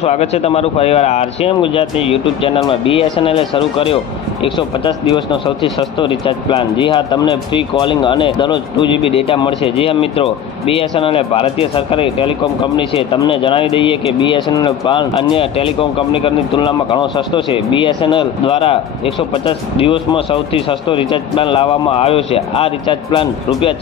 સ્વાગત છે તમારું ફરીવાર આરસીએમ ગુજરાતની યુટ્યુબ ચેનલમાં. બીએસએનએલે શરૂ કર્યો. એકસો પચાસ દિવસનો સૌથી સસ્તો રિચાર્જ પ્લાન જી હા, તમને ફ્રી કોલિંગ અને દરરોજ ટુ જીબી ડેટા મળશે. જી હા, મિત્રો બીએસએનએલ ભારતીય સરકારી ટેલિકોમ કંપની છે. તમને જણાવી દઈએ કે બીએસએનએલ પ્લાન અન્ય ટેલિકોમ કંપનીની તુલનામાં ઘણો સસ્તો છે. બીએસએનએલ દ્વારા એકસો પચાસ દિવસમાં સૌથી સસ્તો રિચાર્જ પ્લાન લાવવામાં આવ્યો છે. આ રિચાર્જ પ્લાન રૂપિયા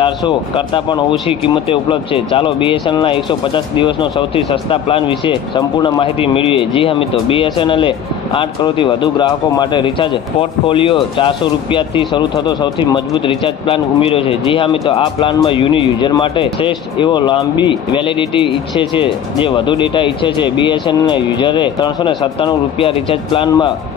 ચારસો કરતાં પણ ઓછી કિંમતે ઉપલબ્ધ છે. ચાલો બીએસએનએલના એકસો પચાસ દિવસનો સૌથી સસ્તા પ્લાન વિશે સંપૂર્ણ માહિતી મેળવીએ. જી હા મિત્રો બીએસએનએલે આઠ કરોડથી વધુ ગ્રાહકો માટે રિચાર્જ પોર્ટફોલિયો ચારસો રૂપિયાથી શરૂ થતો સૌથી મજબૂત રિચાર્જ પ્લાન ઉમેર્યો છે. જી હા મિત્રો, આ પ્લાનમાં યુનિ યુઝર માટે શ્રેષ્ઠ એવો લાંબી વેલિડિટી ઈચ્છે છે, જે વધુ ડેટા ઈચ્છે છે. બીએસએનએલ યુઝરે ત્રણસો ને સત્તાણું રૂપિયા રિચાર્જ પ્લાનમાં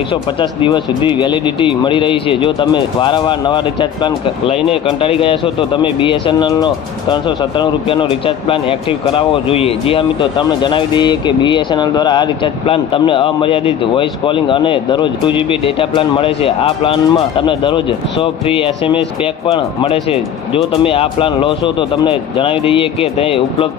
એકસો પચાસ દિવસ સુધી વેલિડિટી મળી રહી છે. જો તમે વારંવાર નવા રિચાર્જ પ્લાન લઈને કંટાળી ગયા છો, તો તમે બીએસએનએલનો ત્રણસો સત્તાણું રૂપિયાનો રિચાર્જ પ્લાન એક્ટિવ કરાવવો જોઈએ. જી હા મિત્રો, તમને જણાવી દઈએ કે બીએસએનએલ દ્વારા આ રિચાર્જ પ્લાન તમને અમર્યાદિત વોઇસ કોલિંગ અને દરરોજ ટુ જીબી ડેટા પ્લાન મળે છે. આ પ્લાનમાં તમને દરરોજ સો ફ્રી એસએમએસ પેક પણ મળે છે. જો તમે આ પ્લાન લો છો તો તમને જણાવી દઈએ કે તે ઉપલબ્ધ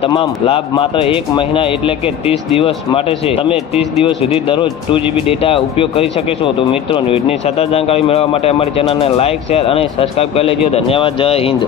તમામ લાભ માત્ર એક મહિના એટલે કે ત્રીસ દિવસ માટે છે. તમે ત્રીસ દિવસ સુધી દરરોજ ટુ જીબી ડેટા ઉપયોગ કરી શકે છો. તો મિત્રો ન્યૂઝની સતત જાણકારી મેળવવા માટે અમારી ચેનલને લાઇક શેર અને સબસ્ક્રાઇબ કરી લેજો. ધન્યવાદ. જય હિન્દ.